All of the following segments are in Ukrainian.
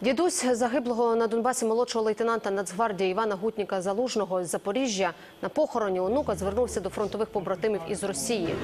Дідусь загиблого на Донбасі молодшого лейтенанта Нацгвардії Івана Гутніка Залужного з Запоріжжя на похороні онука звернувся до фронтових побратимів із Росії.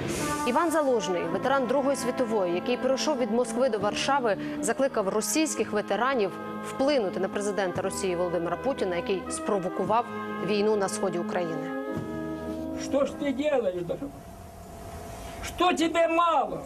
Іван Залужний, ветеран Другої світової, який перейшов від Москви до Варшави, закликав російських ветеранів вплинути на президента Росії Володимира Путіна, який спровокував війну на сході України. Что ж ты делаешь, дорогой? Что тебе мало?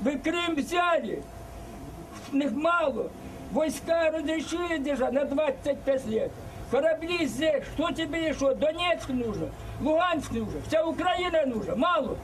Вы Крым взяли, них мало. Войска разрешили держать на 25 лет. Корабли здесь, что тебе еще? Донецк нужно, Луганск нужно, вся Украина нужна, мало.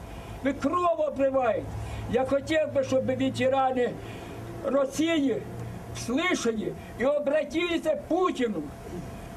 Вы кровь обливаете. Я хотел бы, чтобы ветераны России слышали и обратились к Путину.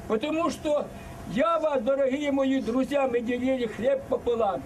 Потому что я вас, дорогие мои друзья, мы делили хлеб пополам.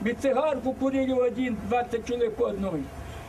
Мы цигарку курили в один, 20 человек по одной.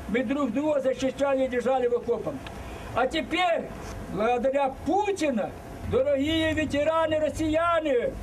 Мы друг друга защищали и держали в окопах. А теперь, благодаря Путина, дорогие ветераны россияне,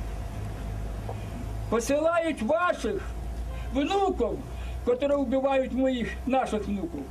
посылают ваших внуков, которые убивают моих, наших внуков.